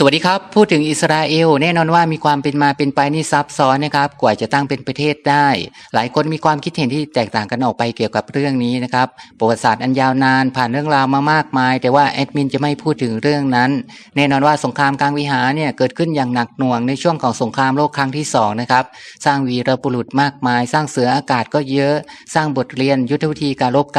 สวัสดีครับ พูดถึงอิสราเอล แน่นอนว่ามีความเป็นมาเป็นไปนี่ซับซ้อนนะครับ กว่าจะตั้งเป็นประเทศได้ หลายคนมีความคิดเห็นที่แตกต่างกันออกไปเกี่ยวกับเรื่องนี้นะครับประวัติศาสตร์อันยาวนานผ่านเรื่องราวมามากมาย แต่ว่าแอดมินจะไม่พูดถึงเรื่องนั้น แน่นอนว่าสงครามกลางวิหารเนี่ยเกิดขึ้นอย่างหนักหน่วงในช่วงของสงครามโลกครั้งที่สองนะครับสร้างวีรบุรุษมากมาย สร้างเสืออากาศก็เยอะ สร้างบทเรียนยุทธวิธีการรบก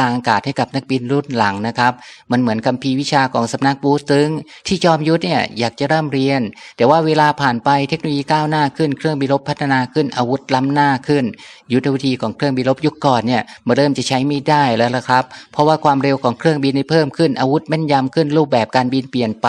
ลางอากาศให้กับนักบินรุ่นหลังนะครับมันเหมือนคัมภีร์วิชาของสำนักบูสตึงที่จอมยุทธเนี่ยอยากจะริ่มเรียน แต่ว่าเวลาผ่านไปเทคโนโลยีก้าวหน้าขึ้นเครื่องบินรบพัฒนาขึ้นอาวุธล้ำหน้าขึ้น ยุทธวิธีของเครื่องบินรบยุคก่อนเนี่ยมาเริ่มจะใช้ไม่ได้แล้วละครับ เพราะว่าความเร็วของเครื่องบินเพิ่มขึ้นอาวุธแม่นยำขึ้นรูปแบบการบินเปลี่ยนไป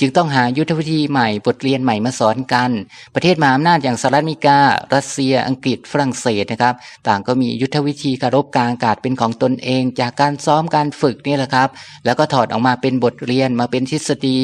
จึงต้องหายุทธวิธีใหม่บทเรียนใหม่มาสอนกัน ประเทศมหาอำนาจอย่างสหรัฐอเมริกา รัสเซีย อังกฤษฝรั่งเศสนะครับ ต่างก็มียุทธวิธีการรบกลางอากาศเป็นของตนเอง จากการซ้อมการฝึกนี่แหละครับ แล้วก็ถอดออกมาเป็นบทเรียนมาเป็นทฤษฎี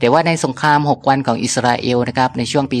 แต่ว่าในสงครามาม 6 วันของอิสราเอลนะครับในช่วงปี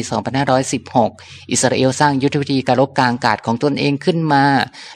2516 อิสราเอลสร้างยุทธวิธีการรบกลางอากาศของตนเองขึ้นมา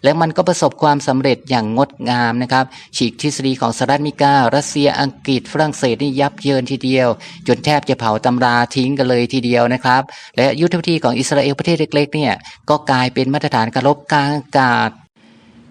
และมันก็ประสบความสำเร็จอย่างงดงามนะครับฉีกทฤษฎีของสหรัฐอเมริการัสเซียอังกฤษฝรั่งเศสนี่ยับเยินทีเดียว จนแทบจะเผาตำราทิ้งกันเลยทีเดียวนะครับและยุทธวิธีของอิสราเอลประเทศเล็กๆเนี่ยก็กลายเป็นมาตรฐานการรบกลางอากาศ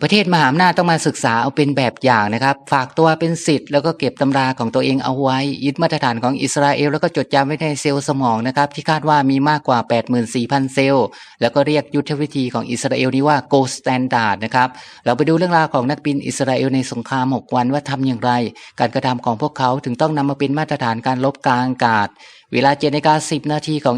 ประเทศมหาอำนาจต้องมาศึกษาเอาเป็นแบบอย่างนะครับ ฝากตัวเป็นสิทธิ์แล้วก็เก็บตำราของตัวเองเอาไว้ ยึดมาตรฐานของอิสราเอลแล้วก็จดจำไว้ในเซลล์สมองนะครับ ที่คาดว่ามีมากกว่า 84,000 เซลล์ แล้วก็เรียกยุทธวิธีของอิสราเอลนี้ว่า Gold Standard นะครับ เราไปดูเรื่องราวของนักบินอิสราเอลในสงคราม 6 วันว่าทำอย่างไร การกระทำของพวกเขาถึงต้องนำมาเป็นมาตรฐานการลบกลางอากาศ เวลาเจ็ดนาฬิกาสิบนาทีของ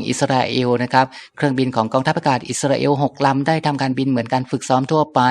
อิสราเอลนะครับ เครื่องบินของกองทัพอากาศอิสราเอล6ลำได้ทำการบินเหมือนการฝึกซ้อมทั่วไป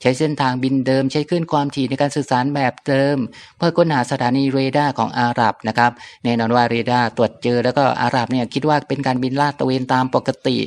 ใช้เส้นทางบินเดิมใช้คลื่นความถี่ในการสื่อสารแบบเดิม เพื่อค้นหาสถานีเรดาร์ของอาหรับนะครับแน่นอนว่าเรดาร์ตรวจเจอแล้วก็อาหรับเนี่ยคิดว่าเป็นการบินลาดตระเวนตามปกติ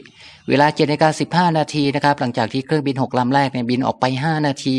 เวลา7นาฬิกา15นาทีนะครับหลังจากที่เครื่องบิน6ลำแรกเนี่ยบินออกไป5นาที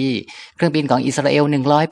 เครื่องบินของอิสราเอล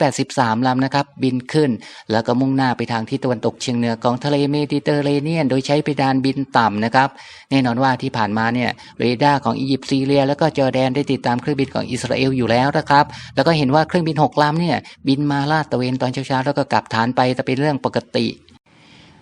183ลำนะครับบินขึ้น แล้วก็มุ่งหน้าไปทางที่ตะวันตกเฉียงเหนือของทะเลเมดิเตอร์เรเนียน โดยใช้เพดานบินต่ำนะครับ แน่นอนว่าที่ผ่านมาเนี่ยเรดาร์ของอียิปต์ซีเรีย แล้วก็จอร์แดนได้ติดตามเครื่องบินของอิสราเอลอยู่แล้วนะครับ แล้วก็เห็นว่าเครื่องบิน6ลำเนี่ยบินมาลาดตระเวนตอนเช้าๆแล้วก็กลับฐานไปแต่เป็นเรื่องปกติ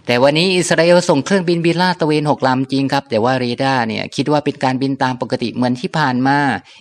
แต่วันนี้อิสราเอลส่งเครื่องบินบินลาดตะเวน6ลำจริงครับ แต่ว่าเรดาร์เนี่ยคิดว่าเป็นการบินตามปกติเหมือนที่ผ่านมา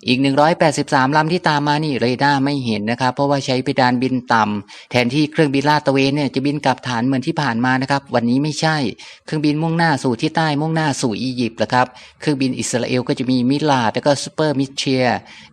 อีก 183ลำที่ตามมานี่เรดาร์ไม่เห็นนะครับ เพราะว่าใช้เพดานบินต่ำแทนที่เครื่องบินลาดตะเวนเนี่ยจะบินกลับฐานเหมือนที่ผ่านมานะครับ วันนี้ไม่ใช่ เครื่องบินมุ่งหน้าสู่ที่ใต้มุ่งหน้าสู่อียิปต์นะครับ เครื่องบินอิสราเอลก็จะมีมิลาดแล้วก็ซูเปอร์มิเชีย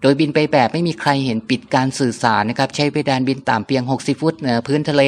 โดยบินไปแบบไม่มีใครเห็นปิดการสื่อสารนะครับ ใช้เพดานบินต่ำเพียง 60 ฟุตเหนือพื้นทะเล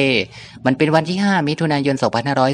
มันเป็นวันที่ 5 มิถุนายน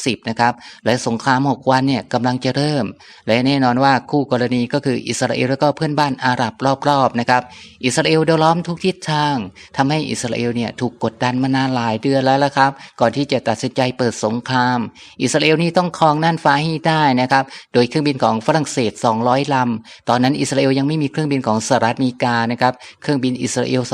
2510 นะครับ และสงคราม 6 วันเนี่ยกำลังจะเริ่ม และแน่นอนว่าคู่กรณีก็คืออิสราเอลแล้วก็เพื่อนบ้านอาหรับรอบๆนะครับ อิสราเอลโดนล้อมทุกทิศทางทำให้อิสราเอลเนี่ยถูกกดดันมานานหลายเดือนแล้วละครับ ก่อนที่จะตัดสินใจเปิดสงคราม อิสราเอลนี่ต้องครองน่านฟ้าให้ได้นะครับ โดยเครื่องบินของฝรั่งเศส 200ลำตอนนั้นอิสราเอลยังไม่มีเครื่องบินของสหรัฐอเมริกานะครับ เครื่องบินอิสราเอล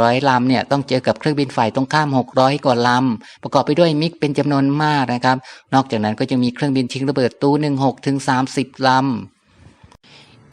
200 ลำเนี่ยต้องเจอกับเครื่องบินฝ่ายตรงข้าม 600 กว่าลำประกอบไปด้วยมิกเป็นจำนวนมากนะครับนอกจากนั้นก็จะมีเครื่องบินทิ้งระเบิดตู้16ถึง30ลำ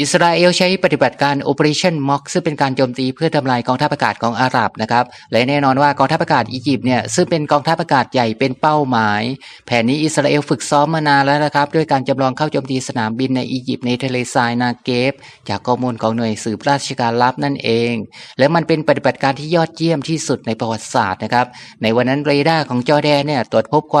อิสราเอลใช้ปฏิบัติการ Operation Mock ซึ่งเป็นการโจมตีเพื่อทำลายกองทัพอากาศของอาหรับนะครับ และแน่นอนว่ากองทัพอากาศอียิปต์เนี่ยซึ่งเป็นกองทัพอากาศใหญ่เป็นเป้าหมาย แผนนี้อิสราเอลฝึกซ้อมมานานแล้วนะครับ ด้วยการจำลองเข้าโจมตีสนามบินในอียิปต์ในทะเลทรายนาเกฟ จากข้อมูลของหน่วยสืบราชการลับนั่นเอง และมันเป็นปฏิบัติการที่ยอดเยี่ยมที่สุดในประวัติศาสตร์นะครับ ในวันนั้นเรดาร์ของจอแดนเนี่ยตรวจพบคว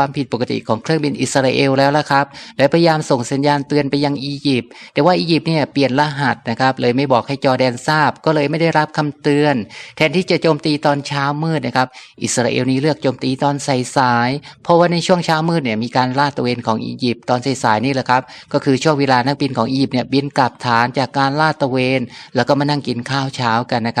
ามผิดปกติของเครื่องบินอิสราเอลแล้วละครับ และพยายามส่งสัญญาณเตือนไปยังอียิปต์ แต่ว่าอียิปต์เนี่ยเปลี่ยนรหัสนะครับ เลยไม่บอกให้จอแดนทราบ ก็เลยไม่ได้รับคำเตือน แทนที่จะโจมตีตอนเช้ามืดนะครับ อิสราเอลนี้เลือกโจมตีตอนสายๆเพราะว่าในช่วงเช้ามืดเนี่ยมีการลาดตระเวนของอียิปต์ตอนสายๆนี่แหละครับ ก็คือช่วงเวลานักบินของอียิปต์เนี่ยบินกลับฐานจากการลาดตระเวน แล้วก็มานั่งกินข้าวเช้ากันนะค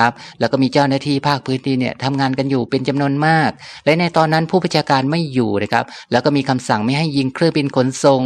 รับ แล้วก็มีเจ้าหน้าที่ภาคพื้นที่เนี่ยทำงานกันอยู่เป็นจำนวนมาก และในตอนนั้นผู้บัญชาการไม่อยู่นะครับ แล้วก็มีคำสั่งไม่ให้ยิงเครื่องบินขนส่ง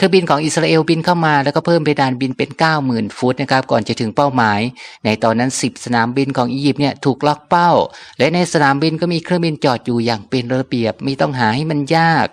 เครื่องบินของอิสราเอลบินเข้ามาแล้วก็เพิ่มเพดานบินเป็น 90,000 ฟุตนะครับก่อนจะถึงเป้าหมาย ในตอนนั้น 10 สนามบินของอียิปต์เนี่ยถูกล็อกเป้า และในสนามบินก็มีเครื่องบินจอดอยู่อย่างเป็นระเบียบไม่ต้องหาให้มันยาก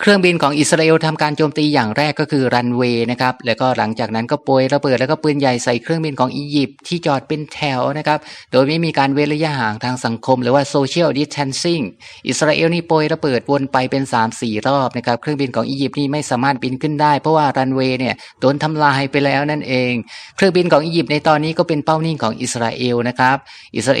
เครื่องบินของอิสราเอลทำการโจมตีอย่างแรกก็คือรันเวย์นะครับ แล้วก็หลังจากนั้นก็โปรยระเบิดแล้วก็ปืนใหญ่ใส่เครื่องบินของอียิปต์ที่จอดเป็นแถวนะครับ โดยไม่มีการเว้นระยะห่างทางสังคม หรือว่า social distancing อิสราเอลนี่โปรยระเบิดวนไปเป็น 3-4 รอบนะครับ เครื่องบินของอียิปต์นี่ไม่สามารถบินขึ้นได้ เพราะว่ารันเวย์เนี่ยโดนทำลายไปแล้วนั่นเอง เครื่องบินของอียิปต์ในตอนนี้ก็เป็นเป้านิ่งของอิสราเอลนะครับ อิสราเ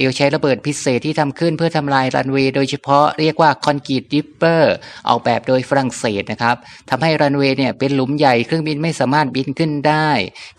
อลใช้ระเบิดพิเศษที่ทำขึ้นเพื่อทำลายรันเวย์โดยเฉพาะเรียกว่าคอนกรีตดิปเปอร์ออกแบบโดยฝรั่งเศสนะครับทำให้รันเวย์เนี่ยเป็นหลุมใหญ่เครื่องบินไม่สามารถบินขึ้นได้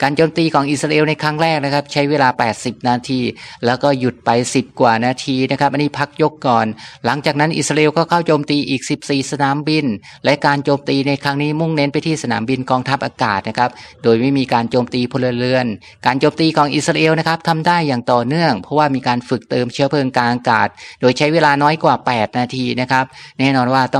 การโจมตีของอิสราเอลในครั้งแรกนะครับ ใช้เวลา 80 นาที แล้วก็หยุดไป 10 กว่านาทีนะครับ อันนี้พักยกก่อน หลังจากนั้นอิสราเอลก็เข้าโจมตีอีก 14 สนามบิน และการโจมตีในครั้งนี้มุ่งเน้นไปที่สนามบินกองทัพอากาศนะครับ โดยไม่มีการโจมตีพลเรือน การโจมตีของอิสราเอลนะครับทำได้อย่างต่อเนื่อง เพราะว่ามีการฝึกเติมเชื้อเพลิงกลางอากาศ โดยใช้เวลาน้อยกว่า 8 นาทีนะครับ แน่นอนว่าต้อ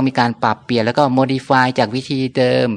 งมีการปรับเปลี่ยนแล้วก็ modify จากวิธีเดิม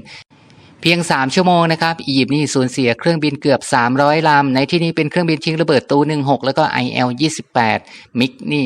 เพียง 3 ชั่วโมงนะครับ อียิปต์นี่สูญเสียเครื่องบินเกือบ 300 ลำ ในที่นี้เป็นเครื่องบินทิ้งระเบิดตู 16 แล้วก็ IL 28 มิกนี่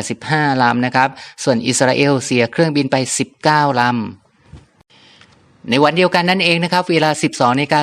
185 ลำนะครับ ส่วนอิสราเอลเสียเครื่องบินไป 19 ลำ ในวันเดียวกันนั่นเองนะครับ เวลา 12นาฬิกา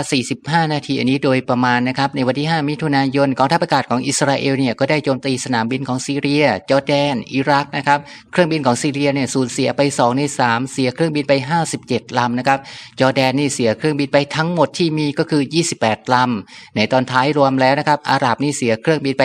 45 นาทีอันนี้โดยประมาณนะครับ ในวันที่ 5 มิถุนายนกองทัพอากาศของอิสราเอลเนี่ยก็ได้โจมตีสนามบินของซีเรีย จอร์แดน อิรักนะครับ เครื่องบินของซีเรียเนี่ยสูญเสียไป 2 ใน 3 เสียเครื่องบินไป 57 ลำนะครับ จอร์แดนนี่เสียเครื่องบินไปทั้งหมดที่มีก็คือ 28 ลำ ในตอนท้ายรวมแล้วนะครับ อาหรับนี่เสียเครื่องบินไป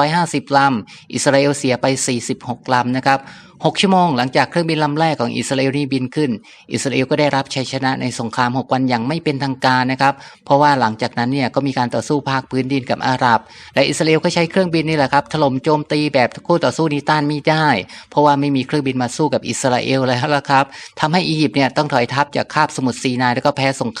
450 ลำ อิสราเอลเสียไป 46 ลำนะครับ 6 ชั่วโมงหลังจากเครื่องบินลำแรกของอิสราเอลนี่บินขึ้น อิสราเอลก็ได้รับชัยชนะในสงคราม 6 วันอย่างไม่เป็นทางการนะครับ เพราะว่าหลังจากนั้นเนี่ยก็มีการต่อสู้ภาคพื้นดินกับอาหรับ และอิสราเอลก็ใช้เครื่องบินนี่แหละครับถล่มโจมตีแบบคู่ต่อสู้นี้ต้านไม่ได้ เพราะว่าไม่มีเครื่องบินมาสู้กับอิสราเอลแล้วละครับทำให้อียิปต์เนี่ยต้องถอยทัพจากคาบสมุทรซีนายแล้วก็แพ้สงค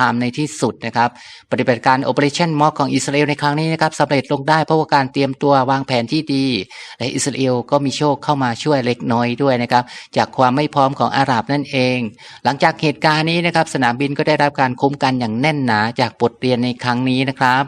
รามในที่สุดนะครับปฏิบัติการ Operation Mock ของอิสราเอลในครั้งนี้นะครับสำเร็จลงได้เพราะว่าการเตรียมตัววางแผนที่ดี และอิสราเอลก็มีโชคเข้ามาช่วยเล็กน้อยด้วยนะครับ จากความไม่พร้อมของอาหรับนั่นเอง หลังจากเหตุการณ์นี้นะครับ สนามบินก็ได้รับการคุ้มกันอย่างแน่นหนาจากบทเรียนในครั้งนี้นะครับ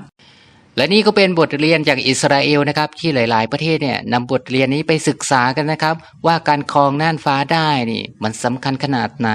และนี่ก็เป็นบทเรียนจากอิสราเอลนะครับที่หลาย ๆ ประเทศเนี่ยนำบทเรียนนี้ไปศึกษากันนะครับ ว่าการครองน่านฟ้าได้นี่มันสำคัญขนาดไหน